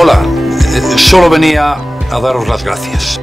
Hola, eh, eh, solo venía a daros las gracias.